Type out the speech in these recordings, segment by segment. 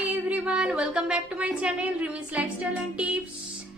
Hi everyone welcome back to my channel রিমিস lifestyle and tips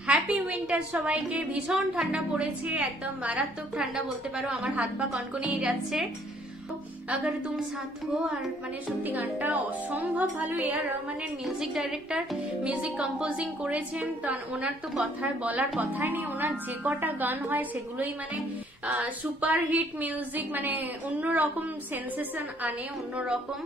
happy winter সবাইকে। ভীষণ ঠান্ডা পড়েছে, একদম মারাত্মক ঠান্ডা বলতে পারো। আমার হাত পা কনকনেই যাচ্ছে। আগার তুম সাথ হো আর মানে সত্যি গানটা অসম্ভব ভালো এয়ার রহমানের মিউজিক ডাইরেক্টর মিউজিক কম্পোজিং করেছেন ওনার তো কথায় বলার কথাই নেই ওনার যে কটা গান হয় সেগুলোই মানে সুপার হিট মিউজিক মানে অন্যরকম সেন্সেশন আনে অন্যরকম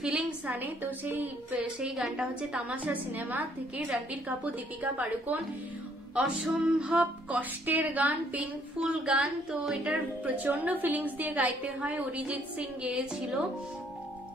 ফিলিংস আনে তো সেই সেই গানটা হচ্ছে তামাশা সিনেমা থেকে রণবীর কাপুর দীপিকা পাড়ুকোন অসম্ভব কষ্টের গান পেনফুল গান। তো এটার প্রচণ্ড ফিলিংস দিয়ে গাইতে হয়। অরিজিৎ সিং গেয়েছিল।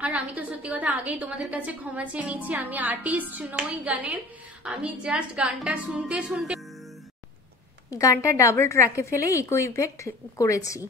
আর আমি তো সত্যি কথা আগেই তোমাদের কাছে ক্ষমা চেয়ে নিচ্ছি। আমি আর্টিস্ট নই গানের। আমি জাস্ট গানটা শুনতে শুনতে গানটা ডাবল ট্র্যাকে ফেলে ইকো ইফেক্ট করেছি।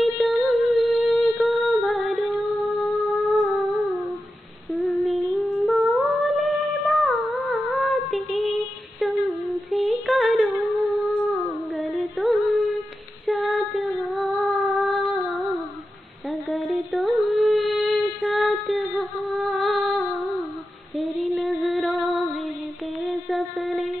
सपने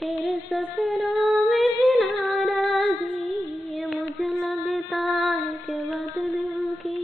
तेरे सपनों में है नाराजी मुझे लगता है कि बदल की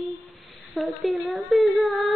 होती लफ्जों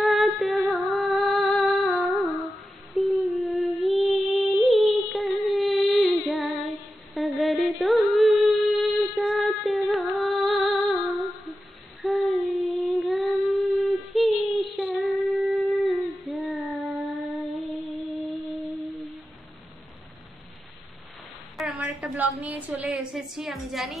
ব্লগ নিয়ে চলে এসেছি, আমি জানি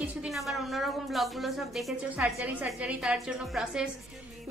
কিছুদিন আমার অন্যরকম ব্লগগুলো সব দেখেছ সার্জারি সার্জারি তার জন্য প্রসেস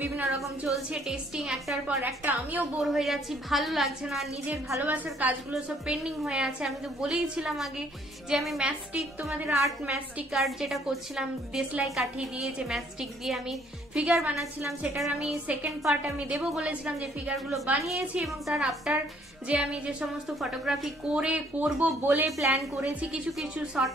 বিভিন্ন রকম চলছে টেস্টিং একটার পর একটা। আমিও বোর হয়ে যাচ্ছি, ভালো লাগছে না, নিজের ভালোবাসার কাজগুলো সব পেন্ডিং হয়ে আছে। আমি তো বলেইছিলাম আগে যে আমি ম্যাস্টিক তোমাদের আর্ট ম্যাস্টিক আর্ট যেটা করছিলাম, দেশলাই কাঠি দিয়ে যে ম্যাস্টিক দিয়ে আমি ফিগার বানাচ্ছিলাম, সেটার আমি সেকেন্ড পার্ট আমি দেবো বলেছিলাম যে ফিগারগুলো বানিয়েছি এবং তার আফটার যে আমি যে সমস্ত ফটোগ্রাফি করে, করব বলে প্ল্যান করেছি, কিছু কিছু শট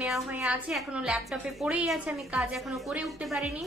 নেওয়া হয়ে আছে, এখনও ল্যাপটপে পড়েই আছে, আমি কাজ এখনও করে উঠতে পারিনি।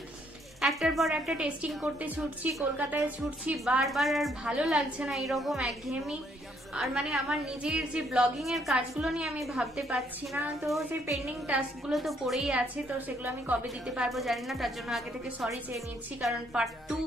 একটার পর একটা টেস্টিং করতে ছুটছি, কলকাতায় ছুটছি, বারবার আর ভালো লাগছে না এরকম একঘেয়েমি। আর মানে আমার নিজের যে ব্লগিং এর কাজগুলো নিয়ে আমি ভাবতে পারছি না, তো সেই পেন্ডিং টাস্কগুলো তো পড়েই আছে, তো সেগুলো আমি কবে দিতে পারব জানি না, তার জন্য আগে থেকে সরি চেয়ে নিচ্ছি, কারণ পার্ট টু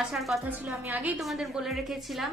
আসার কথা ছিল, আমি আগেই তোমাদের বলে রেখেছিলাম।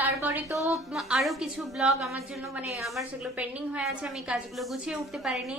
তারপরে তো আরও কিছু ব্লগ আমার জন্য মানে আমার সেগুলো পেন্ডিং হয়ে আছে, আমি কাজগুলো গুছিয়ে উঠতে পারিনি।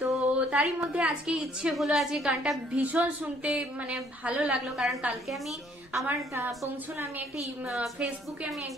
তো তারই মধ্যে আজকে ইচ্ছে হলো, আজকে গানটা ভীষণ শুনতে মানে ভালো লাগল, কারণ কালকে আমি আমার পৌঁছলো আমি একটা ফেসবুকে আমি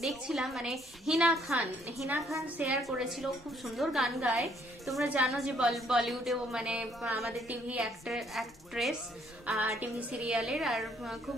দেখছিলাম মানে হিনা খান। হিনা খান শেয়ার করেছিল, খুব সুন্দর গান গায়। তোমরা জানো যে বল- বলিউডেও মানে আমাদের টিভি অ্যাক্ট্রেস টিভি সিরিয়ালের আর খুব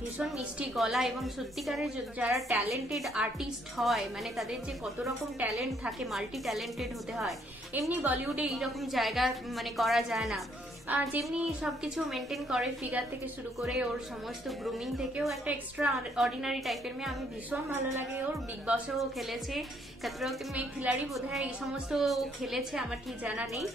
ভীষণ মিষ্টি গলা এবং সত্যিকারের যারা ট্যালেন্টেড আর্টিস্ট হয় মানে তাদের যে কত রকম ট্যালেন্ট থাকে মাল্টি ট্যালেন্টেড হতে হয়, এমনি বলিউডে এইরকম জায়গা মানে করা যায় না। যেমনি সবকিছু মেনটেন করে ফিগার থেকে শুরু করে ওর সমস্ত গ্রুমিং থেকেও একটা এক্সট্রা অর্ডিনারি টাইপের মেয়ে আমি ভীষণ ভালো লাগে। ওর বিগ বসেও খেলেছে কাতরাতে মেয়ে খিলাড়ি বোধ হয় এই সমস্ত খেলেছে, আমার ঠিক জানা নেই।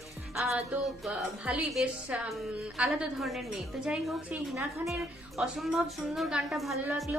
তো ভালোই, বেশ আলাদা ধরনের মেয়ে। তো যাই হোক, সেই হিনা খানের অসম্ভব সুন্দর গানটা ভালো লাগল।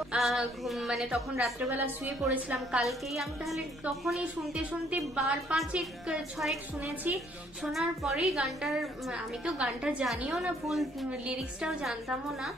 মানে তখন রাত্রেবেলা শুয়ে পড়েছিলাম। কালকেই আমি তাহলে তখনই শুনতে শুনতে বার পাঁচেক, ছয়েক শুনেছি। শোনার পরেই গানটার, আমি তো গানটা জানিও না ফুল লিরিক্সটাও জানতামও না।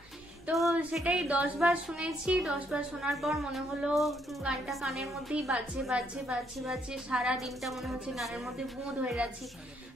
তো সেটাই দশ বার শুনেছি। দশ বার শোনার পর মনে হলো গানটা কানের মধ্যেই বাজছে বাজছে বাজছে বাজছে। সারা দিনটা মনে হচ্ছে গানের মধ্যে বুঁদ হয়ে যাচ্ছি।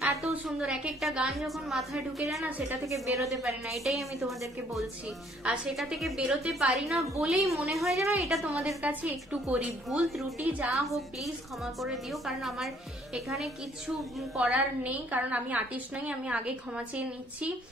এত সুন্দর এক একটা গান যখন মাথায় ঢুকে যায় না, সেটা থেকে বেরোতে পারি না, এটাই আমি তোমাদেরকে বলছি। আর সেটা থেকে বেরোতে পারি না বলেই মনে হয় যেন এটা তোমাদের কাছে একটু করি। ভুল, ত্রুটি, যা হোক প্লিজ ক্ষমা করে দিও, কারণ আমার এখানে কিছু করার নেই, কারণ আমি আর্টিস্ট নই, আমি আগে ক্ষমা চেয়ে নিচ্ছি।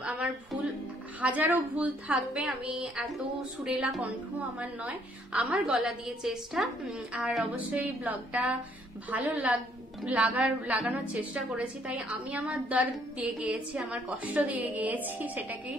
আমার ভুল, হাজারো ভুল থাকবে, আমি এত সুরেলা কণ্ঠ আমার নয়, আমার গলা দিয়ে চেষ্টা। আর অবশ্যই ব্লগটা ভালো লাগ- লাগার, লাগানোর চেষ্টা করেছি, তাই আমি আমার দর্দ দিয়ে গিয়েছি, আমার কষ্ট দিয়ে গিয়েছি সেটাকে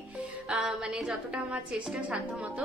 মানে যতটা আমার চেষ্টা সাধ্য মতো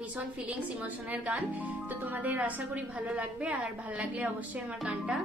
ভীষণ ফিলিংস ইমোশনের গান। তো তোমাদের আশা করি ভালো লাগবে। আর ভালো লাগলে অবশ্যই আমার গানটা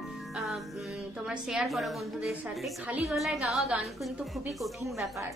তোমরা শেয়ার করো বন্ধুদের সাথে। খালি গলায় গাওয়া গান কিন্তু খুবই কঠিন ব্যাপার।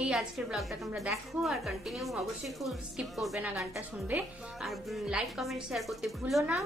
এই আজকের ব্লগটা তোমরা দেখো আর কন্টিনিউ অবশ্যই ফুল স্কিপ করবে না গানটা শুনবে। আর লাইক কমেন্ট শেয়ার করতে ভুলো না।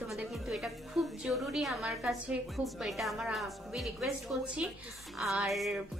তোমাদের কিন্তু এটা খুব জরুরি আমার কাছে। খুব এটা আমার খুবই রিকোয়েস্ট করছি। আর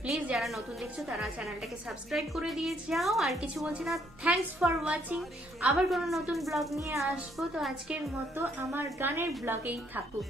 প্লিজ যারা নতুন দেখছ, তারা চ্যানেলটাকে সাবস্ক্রাইব করে দিয়ে যাও। আর কিছু বলছি না থ্যাঙ্কস ফর ওয়াচিং আবার কোনো নতুন ব্লগ নিয়ে আসব, তো আজকের মতো আমার গানের ব্লগেই থাকুক।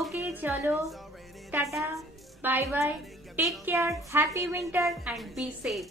ওকে চলো, tata bye bye take care happy winter and be safe